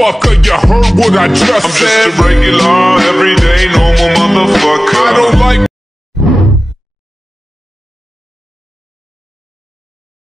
motherfucker, you heard what I just I'm said. just a regular, everyday, normal motherfucker. I don't like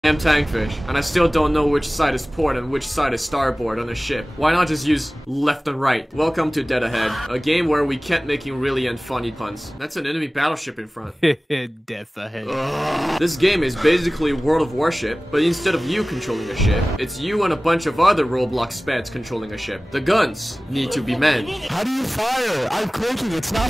am Tankfish, and I still don't know which side is port and which side is starboard on a ship. Why not just use left and right? Welcome to Dead Ahead, a game where we kept making really and funny puns. That's an enemy battleship in front. Death ahead. This game is basically World of Warship, but instead of you controlling a ship, it's you and a bunch of other Roblox speds controlling a ship. The guns need to be manned. How do you fire? I'm clicking, it's not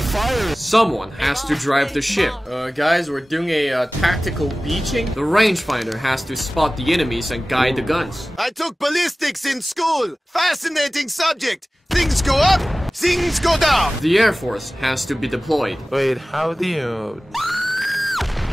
fire. Someone has to drive the ship. Uh, guys, we're doing a uh, tactical beaching. The rangefinder has to spot the enemies and guide the guns. I took ballistics in school. Fascinating subject. Things go up, things go down. The Air Force has to be deployed. Wait, how do you...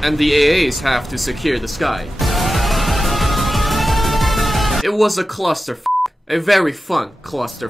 and the AAs have to secure the sky. It was a cluster a very fun cluster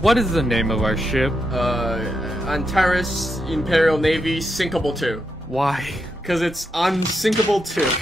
What is the name of our ship? Uh, Antares Imperial Navy Sinkable 2. Why? Cause it's unsinkable too.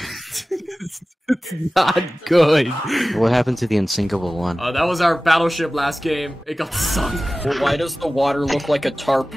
It's Not good. What happened to the unsinkable one? Uh, that was our battleship last game. It got sunk. Why does the water look like a tarp?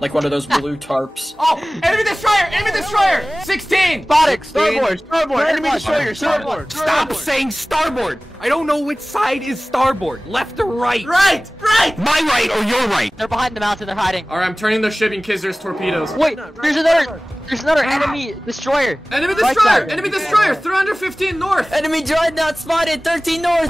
Like one of those blue tarps. Oh, enemy destroyer! Enemy destroyer! 16! Spotted! Starboard! Starboard! Enemy destroyer! Starboard! Stop saying starboard! I don't know which side is starboard. Left or right? Right! Right! My right or your right? They're behind the mountain, they're hiding. Alright, I'm turning the ship in case there's torpedoes. Wait, there's another there's another ah. enemy destroyer. Enemy destroyer! side. Enemy destroyer! Ah. 315 north! Enemy dreadnought spotted, 13 north!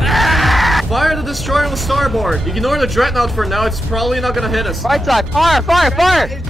Ah! Fire the destroyer on the starboard. Ignore the dreadnought for now, it's probably not gonna hit us. Right side, fire, fire, fire!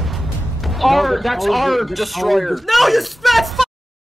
Our, that's our destroyer. No, you spats! F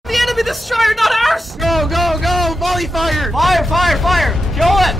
the enemy destroyer, not ours! Go, go, go! Volley fire! Fire, fire, fire! Kill it!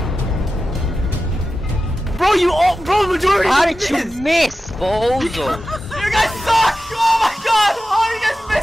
Bro, you all, bro, majority How did you miss? Bozo. You guys suck! Oh my god!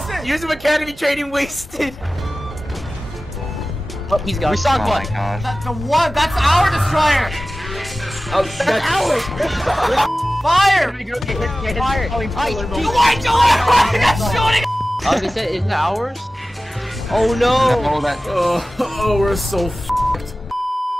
How did you guys miss it? Use of academy training wasted. Oh, he's gone. We sunk one. Oh that's the one, that's our destroyer! Oh, that's ours. Fire! Fire. Ice, Why'd you let why are you guys shooting? I was gonna say, isn't it ours? Oh no! All that. Oh, oh, we're so f***ed.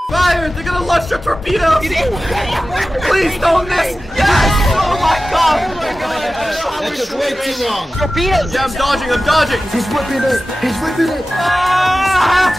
Fire! They're gonna launch their torpedoes! Please don't miss! Yes! Oh my god! That took way too long. Torpedoes! Yeah, I'm dodging, I'm dodging! He's whipping it, he's whipping it. Ah!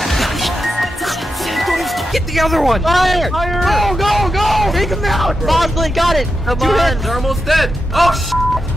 Get the other one! Fire! Go, go, go! Take him out! Boslin got it! Come Two on! hits, they're almost dead! Oh sh!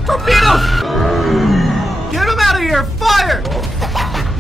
Torpedoes! Get them out of here! Fire!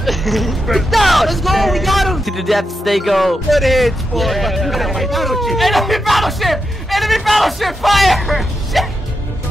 Down! Let's go! We got him! To the depths they go. Good hits, boy! Enemy battleship! Enemy battleship! Fire! Shit!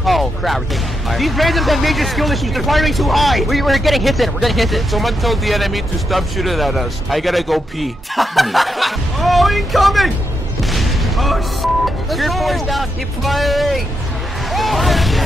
Oh crap, we're taking fire. These randoms have major skill issues. They're firing too high. We, we're getting hits in, we're getting hits in. Someone told the enemy to stop shooting at us. I gotta go pee. Oh, incoming! Oh sh! Your force down, keep firing!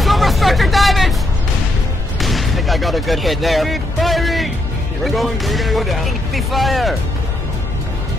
Superstructure damage! I think I got a good hit there. Keep firing. We're going, we're gonna go down. Keep me fire!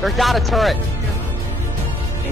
They're down a turret.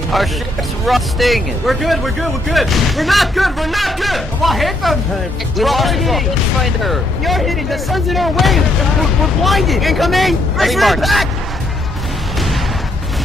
Our ship's rusting! We're good, we're good, we're good! We're not good, we're not good! Come on, hit them! It's rusting! Finder! You're hitting. The sun's in our way. We're, we're blinded. Incoming. Ready, Mark.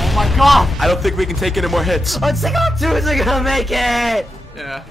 Oh my god! I don't think we can take any more hits. Let's take off two. Is gonna make it? Yeah.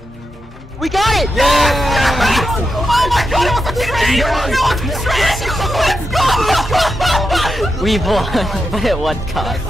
We got it! Oh my god, it was a train! It was a train! Let's go! We've won, but at what cost?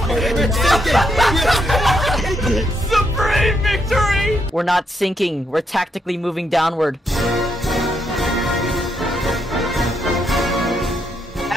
Supreme victory! We're not sinking, we're tactically moving downward.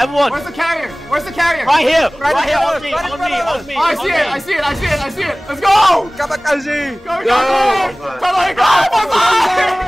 Everyone, Where's the carrier? Where's the carrier? right here. Right Right, here. On me. right On me. On me. Oh, I see on it, me. I see it, I see it, I see it. Let's go! Kamikaze. Go, go, go! Totally go!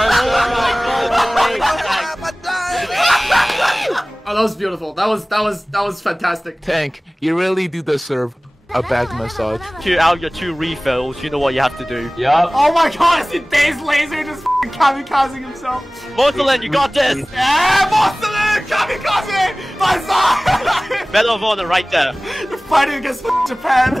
Oh, that was beautiful. That was, that was, that was fantastic. Tank, you really do deserve a back massage. Shoot out your two refills, you know what you have to do. Oh my god, I see Dave's laser just f***ing kamikazing himself. Mortalin, you got this! Yeah, Boston! Kamikaze! Banzai! Medal of Honor right there. You're fighting against f***ing Japan.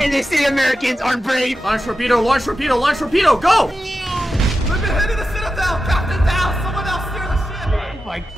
And they say Americans aren't brave. Launch torpedo, launch torpedo, launch torpedo, go! We've been hitting the citadel, Captain!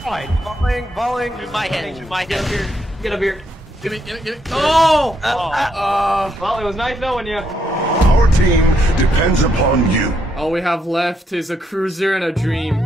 Oh falling, falling. Shoot my head, shoot my head. Get up here, Get up here. Give me, give me, give me. Uh, oh! Oh. Well, it was nice knowing you. Our team depends upon you. All we have left is a cruiser and a dream.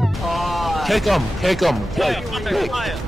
Kick him, kick him. Fire, fire, fire.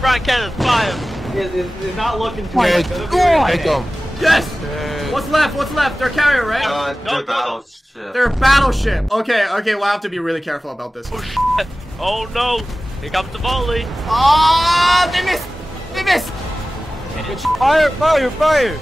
Brian Cannon, fire. It, it, it's not looking too Kick, good. kick him. Yes! What's left? What's left? They're carrier, right? No, no. They're battleship. Okay, okay, we'll have to be really careful about this. Oh, oh no. Here comes the volley. Ah, they missed. They missed. Fire, fire, fire.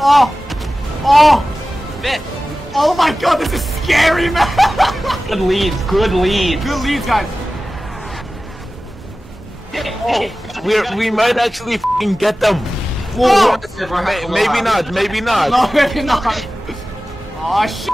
Oh, oh, Miss. oh my God, this is scary, man. Good leads, good leads. Good leads, guys. Oh. We we might actually f***ing get them. Oh, May- maybe not, maybe not. no, maybe not. Oh shit.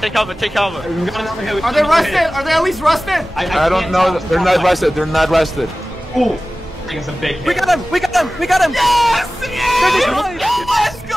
Take cover, take cover. Are they rusted? Are they at least rusted? I I don't know. They're not rested. They're not rested. Ooh, I think it's a big hit. We got him, we got him, we got him. Yes! Let's go!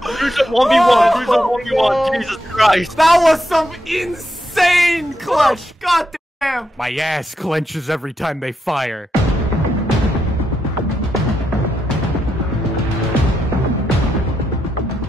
Cruiser 1v1, Cruiser 1v1, Jesus Christ. That was some insane clutch. God damn. My ass clenches every time they fire.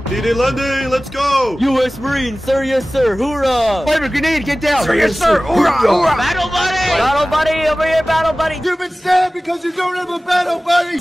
DD landing, let's go! U.S. Marines, sir, yes, sir, hoorah! Fire grenade, get down. Sir, yes, sir. Hoorah, hoorah. Battle buddy! Battle buddy, over here, battle buddy! You've been stabbed because you don't have a battle buddy.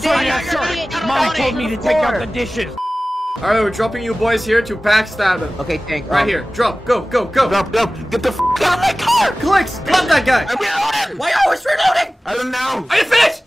Mom told me to take out the dishes. Alright, we're dropping you boys here to backstab him. Okay, tank. Right um, here, drop, go, go, go! Drop, drop. Get the f out of my car. Clicks, cut that guy! I'm reloading! Why are always reloading? I don't know. Are you finished?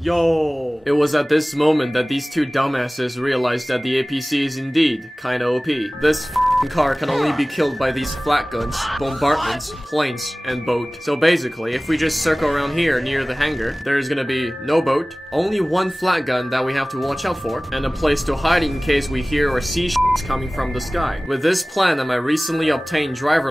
Yo! It was at this moment that these two dumbasses realized that the APC is indeed kinda OP. This f***ing car can only be killed by these flak guns, bombardments, planes, and boat. So basically, if we just circle around here near the hangar, there's gonna be no boat, only one flak gun that we have to watch out for, and a place to hide in case we hear or see s***s coming from the sky. With this plan and my recently obtained driver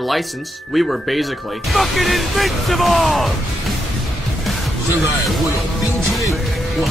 license, we were basically Fucking invincible! will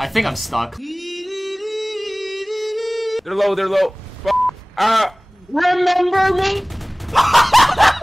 I think I'm stuck. They're low, they're low. Ah, remember me?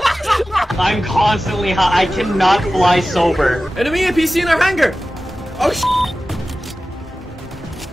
I'm constantly high. I cannot fly sober. Enemy APC in our hangar! Oh sh!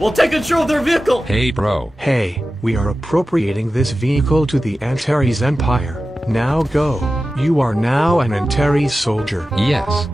We'll take control of their vehicle! Hey, bro. Hey, we are appropriating this vehicle to the Antares Empire. Now go. You are now an Antares soldier. Yes.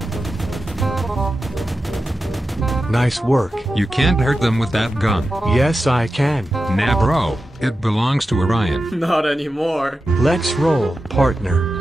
Nice work. You can't hurt them with that gun. Yes, I can. Nah, bro. It belongs to Orion. Not anymore. Let's roll, partner.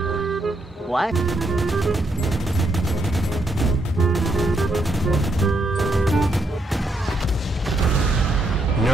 What? No,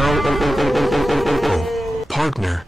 oh, oh, oh, oh, oh, oh, oh, oh. partner.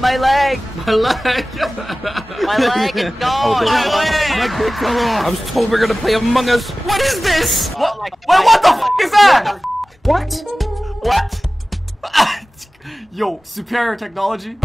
My leg! My leg! My leg is gone! Oh, my leg fell off. I was told we are gonna play Among Us. What is this? What, wait, what the f is that? What? What? Yo, superior technology.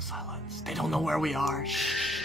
Silence. They don't know where we are. Shh.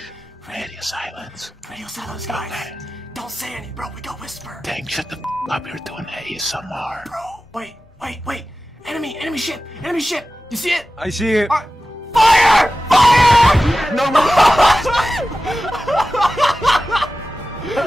Radio silence. Radio silence, guys. Don't say any, bro. We got whisper. Dang, shut the f up. You're doing ASMR. Bro, wait, wait, wait. Enemy, enemy ship, enemy ship. You see it? I see it. Uh, fire! Fire! No, no.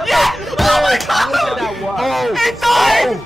yeah! Oh my god! Oh. It died!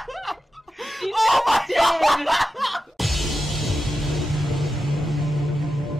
oh!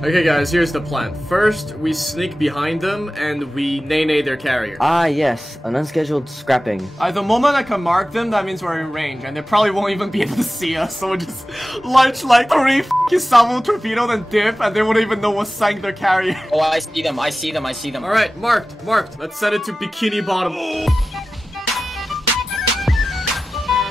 Okay guys, here's the plan. First, we sneak behind them and we nay-nay their carrier. Ah, yes, an unscheduled scrapping. Uh, the moment I can mark them, that means we're in range, and they probably won't even be able to see us, so we'll just launch like three f***ing salvo torpedo and dip, and they won't even know what sank their carrier. Oh, I see them. I see them. I see them. Alright, marked, marked. Let's set it to Bikini Bottom.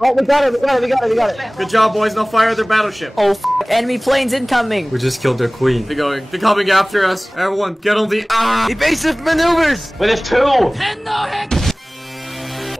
Oh, we got it, we got it, we got it, we got it. Good job, boys. Now fire their battleship. Oh, f enemy planes incoming. We just killed their queen. They're going. They're coming after us. Everyone, get on the ah! Evasive maneuvers. With his two.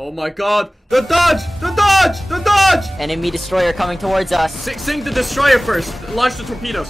Oh my god. The dodge! The dodge! The dodge! Enemy destroyer coming towards us. Sing, sing the destroyer first. Launch the torpedoes.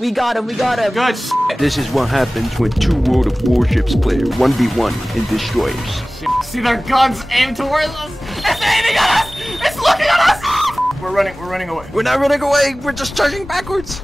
We got him, we got him. Good This is what happens when two World of Warships play 1v1 in destroyers. See their guns aimed towards us. It's aiming at us. It's looking at us. We're running. We're running away. We're not running away, we're just charging backwards!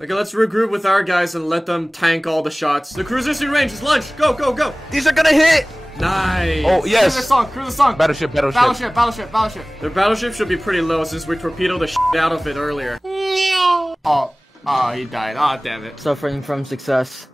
Okay, let's regroup with our guys and let them tank all the shots. The cruiser's in range. It's launch. Go, go, go. These are gonna hit! Nice. Oh, Cruiser yes! song. Cruiser song. Battleship, battleship. Battleship. Battleship. Battleship. Their battleship should be pretty low since we torpedoed the shit out of it earlier. Oh. Oh, he died. Oh, damn it. Suffering from success.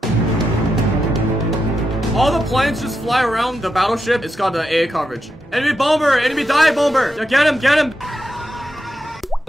All the planes just fly around the battleship. It's got the A coverage. Enemy bomber! Enemy dive bomber! Yeah, get him! Get him!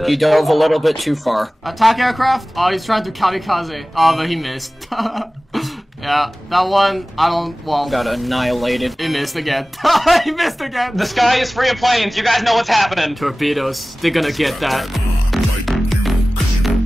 He dove a little bit too far. Attack aircraft? Oh, he's trying to kamikaze. Oh, but he missed. yeah, that one, I don't, well. Got annihilated. He missed again. he missed again. The sky is free of planes. You guys know what's happening. Torpedoes. They're gonna get that.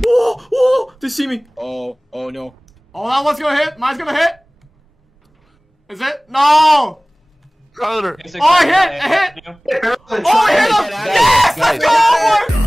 Whoa! Whoa! They see me. Oh, oh no. Oh, that one's gonna hit. Mine's gonna hit. Is it? No! Crowder! Oh, it hit! It hit! Oh, it hit him! Yes! Let's go!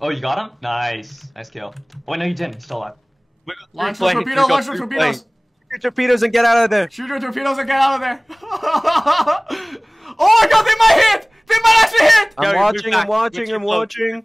Oh, you got him? Nice. Nice kill. Oh, wait, no, you didn't. He's still alive. Launch the torpedo, launch the torpedoes. Your torpedoes and get out of there! Shoot your torpedoes and get out of there. oh my god, they might hit! They might actually hit! I'm watching, I'm watching, I'm watching.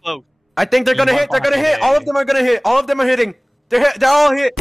I think they're gonna hit, they're gonna hit! All of them are gonna hit! All of them are hitting! They're hit, they're all hit!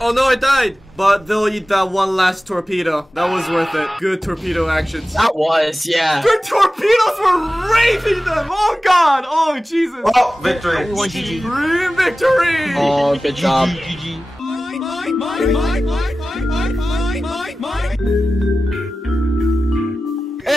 Oh no, I died! But they'll eat that one last torpedo. That was worth it. Good torpedo actions. That was, yeah. The torpedoes were raping them! Oh god! Oh Jesus! Oh, victory. Green victory! Oh, good job.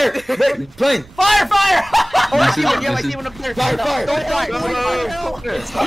Air! Plane! Fire! Fire! Oh, I see one, yeah, I see one up there. Fire, fire! Don't fire! No, Don't no, no, It's the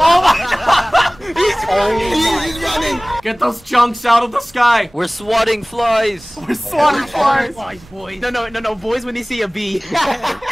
oh my god! He's oh He's, he's running! Get those chunks out of the sky! We're swatting flies. We're swatting flies! boys. No, no, no, no, boys when they see a bee.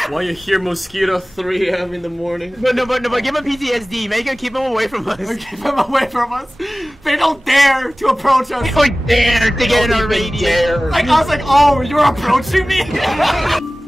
Why you hear mosquito 3 a.m. in the morning? but no, but no, but give him PTSD. Make him keep him away from us. Keep them away from us. They don't dare to approach us. They don't dare to get in our radius. Like I was like, oh, you're approaching me.